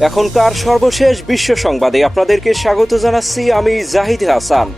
এখনকার সর্বশেষ বিশ্ব সংবাদে আপনাদেরকে স্বাগত জানাচ্ছি আমি জাহিদ হাসান।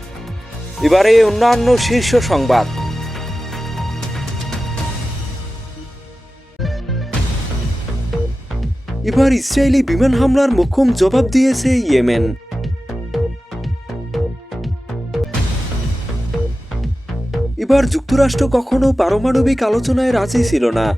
এবারে অন্যান্য শীর্ষ সংবাদ। এবার ইসরায়েলি বিমান হামলার মোক্ষম জবাব দিয়েছে ইয়েমেন। এবার যুক্তরাষ্ট্র কখনো পারমাণবিক আলোচনায় রাজি ছিল না।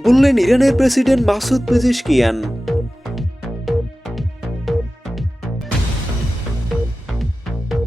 বললেন ইরানের প্রেসিডেন্ট মাসুদ পেজেশকিয়ান।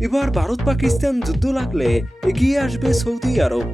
এবার ভারত পাকিস্তান যুদ্ধ লাগলে এগিয়ে আসবে সৌদি আরব।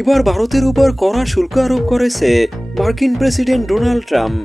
এবার ভারতের উপর কড়া শুল্ক আরোপ করেছে মার্কিন প্রেসিডেন্ট ডোনাল্ড ট্রাম্প।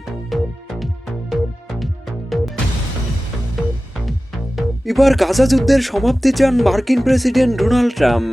এবার গাজা যুদ্ধের সমাপ্তি চান মার্কিন প্রেসিডেন্ট ডোনাল্ড ট্রাম্প।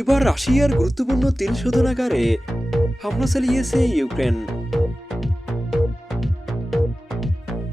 এবার রাশিয়ার গুরুত্বপূর্ণ তেল শোধনাগারে হামলা চালিয়েছে ইউক্রেন।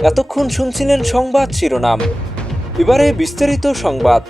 এতক্ষণ শুনছিলেন সংবাদ শিরোনাম। এবারে বিস্তারিত সংবাদ।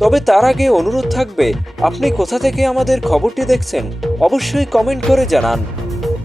তবে তার আগে অনুরোধ থাকবে, আপনি কোথা থেকে আমাদের খবরটি দেখছেন, অবশ্যই কমেন্ট করে জানান।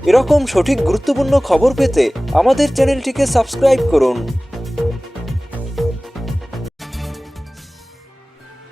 এরকম সঠিক গুরুত্বপূর্ণ খবর পেতে আমাদের চ্যানেলটিকে সাবস্ক্রাইব করুন।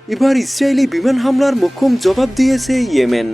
এবার ইসরায়েলি বিমান হামলার মোক্ষম জবাব দিয়েছে ইয়েমেন।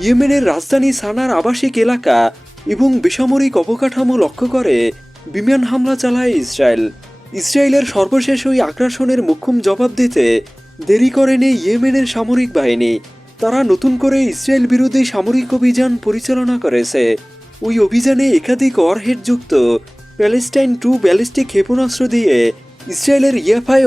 ইয়েমেনের রাজধানী সানার আবাসিক এলাকা এবং বেসামরিক অবকাঠামো লক্ষ্য করে বিমান হামলা চালায় ইসরায়েল। ইসরায়েলের সর্বশেষ ওই আগ্রাসনের মোক্ষম জবাব দিতে দেরি করেনি ইয়েমেনের সামরিক বাহিনী। তারা নতুন করে ইসরায়েল বিরোধী সামরিক অভিযান পরিচালনা করেছে। ওই অভিযানে একাধিক অরহেডযুক্ত প্যালেস্টাইন টু ব্যালিস্টিক ক্ষেপণাস্ত্র দিয়ে ইসরায়েলের ইয়াফায়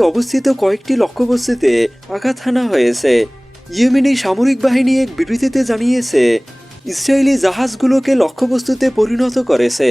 অবস্থিত কয়েকটি লক্ষ্যবস্তুতে আঘাত হানা হয়েছে। ইয়েমেনি সামরিক বাহিনী এক বিবৃতিতে জানিয়েছে, ইসরায়েলি জাহাজগুলোকে লক্ষ্যবস্তুতে পরিণত করেছে।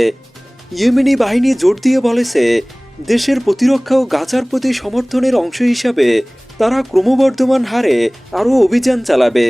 ইয়েমেনি বাহিনী জোর দিয়ে বলেছে, দেশের প্রতিরক্ষা ও গাজার প্রতি সমর্থনের অংশ হিসাবে তারা ক্রমবর্ধমান হারে আরও অভিযান চালাবে।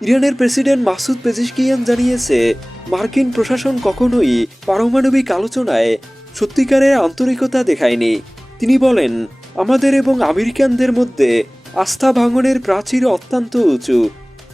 ইরানের প্রেসিডেন্ট মাসুদ পেজিশকিয়ান জানিয়েছে, মার্কিন প্রশাসন কখনোই পারমাণবিক আলোচনায় সত্যিকারের আন্তরিকতা দেখায়নি। তিনি বলেন আমাদের এবং আমেরিকানদের মধ্যে আস্থা ভাঙনের প্রাচীর অত্যন্ত উঁচু।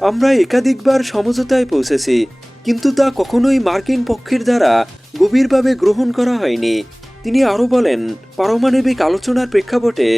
আমরা একাধিকবার সমঝোতায় পৌঁছেছি, কিন্তু তা কখনোই মার্কিন পক্ষের দ্বারা গভীরভাবে গ্রহণ করা হয়নি। তিনি আরও বলেন, পারমাণবিক আলোচনার প্রেক্ষাপটে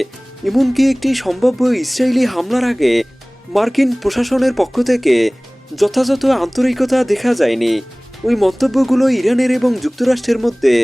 এমনকি একটি সম্ভাব্য ইসরায়েলি হামলার আগে মার্কিন প্রশাসনের পক্ষ থেকে যথাযথ আন্তরিকতা দেখা যায়নি। ওই মন্তব্যগুলো ইরানের এবং যুক্তরাষ্ট্রের মধ্যে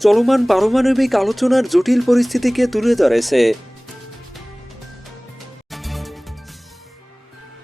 চলমান পারমাণবিক আলোচনার জটিল পরিস্থিতিকে তুলে ধরেছে।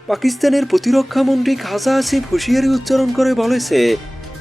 পাকিস্তানের প্রতিরক্ষা মন্ত্রী খাজা আসিফ হুঁশিয়ারি উচ্চারণ করে বলেছে,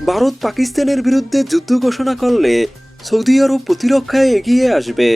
ভারত পাকিস্তানের বিরুদ্ধে যুদ্ধ ঘোষণা করলে সৌদি আরব প্রতিরক্ষায় এগিয়ে আসবে।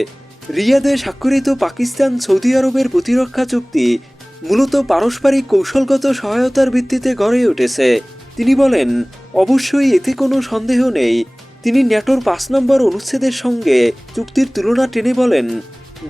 রিয়াদে স্বাক্ষরিত পাকিস্তান সৌদি আরবের প্রতিরক্ষা চুক্তি মূলত পারস্পরিক কৌশলগত সহায়তার ভিত্তিতে গড়ে উঠেছে। তিনি বলেন, অবশ্যই এতে কোনো সন্দেহ নেই। তিনি ন্যাটোর পাঁচ নম্বর অনুচ্ছেদের সঙ্গে চুক্তির তুলনা টেনে বলেন,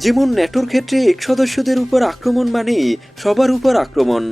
যেমন ন্যাটোর ক্ষেত্রে এক সদস্যদের উপর আক্রমণ মানেই সবার উপর আক্রমণ।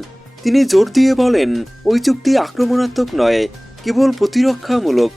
তিনি জোর দিয়ে বলেন, ওই চুক্তি আক্রমণাত্মক নয়, কেবল প্রতিরক্ষামূলক।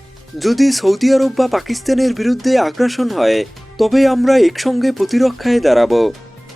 যদি সৌদি আরব বা পাকিস্তানের বিরুদ্ধে আগ্রাসন হয়, তবে আমরা একসঙ্গে প্রতিরক্ষায় দাঁড়াবো।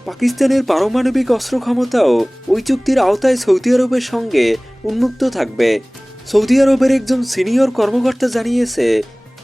পাকিস্তানের পারমাণবিক অস্ত্র ক্ষমতাও ওই চুক্তির আওতায় সৌদি আরবের সঙ্গে উন্মুক্ত থাকবে। সৌদি আরবের একজন সিনিয়র কর্মকর্তা জানিয়েছে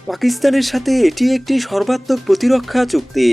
পাকিস্তানের সাথে এটি একটি সর্বাত্মক প্রতিরক্ষা চুক্তি,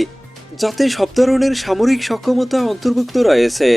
যাতে সব ধরনের সামরিক সক্ষমতা অন্তর্ভুক্ত রয়েছে।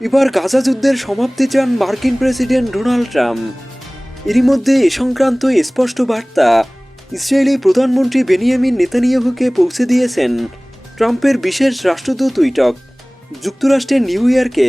এবার গাজা যুদ্ধের সমাপ্তি চান মার্কিন প্রেসিডেন্ট ডোনাল্ড ট্রাম্প। এরই মধ্যে এ সংক্রান্ত স্পষ্ট বার্তা ইসরায়েলি প্রধানমন্ত্রী বেনিয়ামিন নেতানিয়াহুকে পৌঁছে দিয়েছেন ট্রাম্পের বিশেষ রাষ্ট্রদূত উইটক। যুক্তরাষ্ট্রের নিউ ইয়র্কে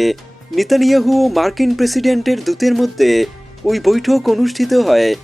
নেতানিয়াহু ও মার্কিন প্রেসিডেন্টের দূতের মধ্যে ওই বৈঠক অনুষ্ঠিত হয়।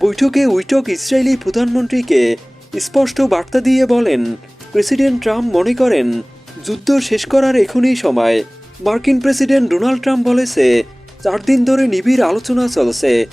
বৈঠকে উইটক ইসরায়েলি প্রধানমন্ত্রীকে স্পষ্ট বার্তা দিয়ে বলেন, প্রেসিডেন্ট ট্রাম্প মনে করেন, যুদ্ধ শেষ করার এখনই সময়। মার্কিন প্রেসিডেন্ট ডোনাল্ড ট্রাম্প বলেছে, চার দিন ধরে নিবিড় আলোচনা চলছে।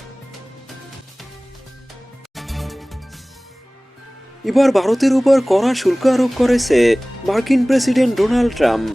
এবার ভারতের উপর কড়া শুল্ক আরোপ করেছে মার্কিন প্রেসিডেন্ট ডোনাল্ড ট্রাম্প।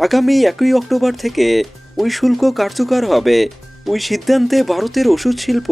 আগামী একই অক্টোবর থেকে ওই শুল্ক কার্যকর হবে। ওই সিদ্ধান্তে ভারতের ওষুধ শিল্প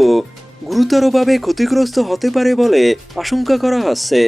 গুরুতরভাবে ক্ষতিগ্রস্ত হতে পারে বলে আশঙ্কা করা হচ্ছে।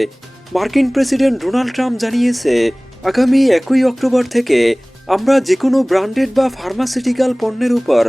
মার্কিন প্রেসিডেন্ট ডোনাল্ড ট্রাম্প জানিয়েছে, আগামী একই অক্টোবর থেকে আমরা যে কোনো ব্র্যান্ডেড বা ফার্মাসিউটিক্যাল পণ্যের উপর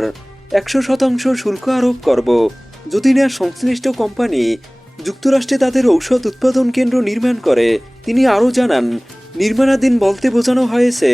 একশো শতাংশ শুল্ক আরোপ করব। যদি না সংশ্লিষ্ট কোম্পানি যুক্তরাষ্ট্রে তাদের ঔষধ উৎপাদন কেন্দ্র নির্মাণ করে, তিনি আরও জানান, নির্মাণাধীন বলতে বোঝানো হয়েছে,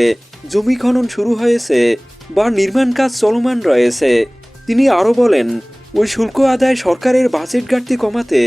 জমি খনন শুরু হয়েছে বা নির্মাণ কাজ চলমান রয়েছে। তিনি আরও বলেন, ওই শুল্ক আদায় সরকারের বাজেট ঘাটতি কমাতে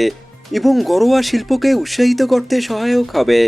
এবং ঘরোয়া শিল্পকে উৎসাহিত করতে সহায়ক হবে।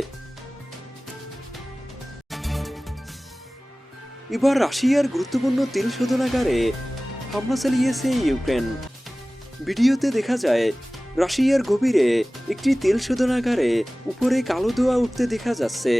এবার রাশিয়ার গুরুত্বপূর্ণ তেল শোধনাগারে হামলা চালিয়েছে ইউক্রেন। ভিডিওতে দেখা যায়, রাশিয়ার গভীরে একটি তেল শোধনাগারে উপরে কালো ধোয়া উঠতে দেখা যাচ্ছে।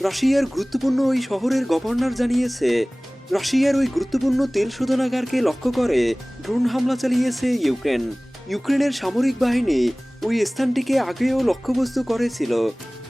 রাশিয়ার গুরুত্বপূর্ণ ওই শহরের গভর্নর জানিয়েছে রাশিয়ার ওই গুরুত্বপূর্ণ তেল শোধনাগারকে লক্ষ্য করে ড্রোন হামলা চালিয়েছে ইউক্রেন। ইউক্রেনের সামরিক বাহিনী ওই স্থানটিকে আগেও লক্ষ্যবস্তু করেছিল।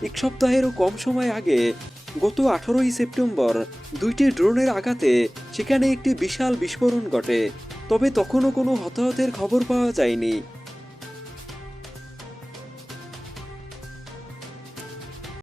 এক সপ্তাহেরও কম সময় আগে গত আঠারোই সেপ্টেম্বর দুইটি ড্রোনের আঘাতে সেখানে একটি বিশাল বিস্ফোরণ ঘটে, তবে তখনও কোনো হতাহতের খবর পাওয়া যায়নি।